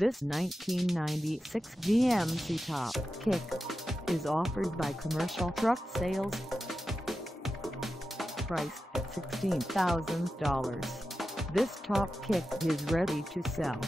This 1996 GMC Top Kick is offered by Commercial Truck Sales. Price at $16,000. This TopKick is ready to sell.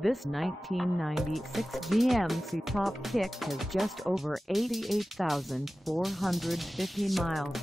This 1996 GMC TopKick has just over 88,450 miles.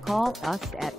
Call us at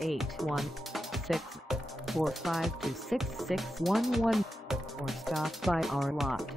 816-452-6611 or stop by our lot.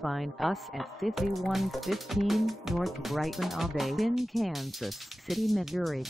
Find us at 5115 North Brighton Ave in Kansas City, Missouri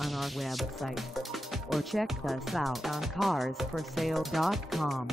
on our website or check us out on carsforsale.com.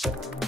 Thank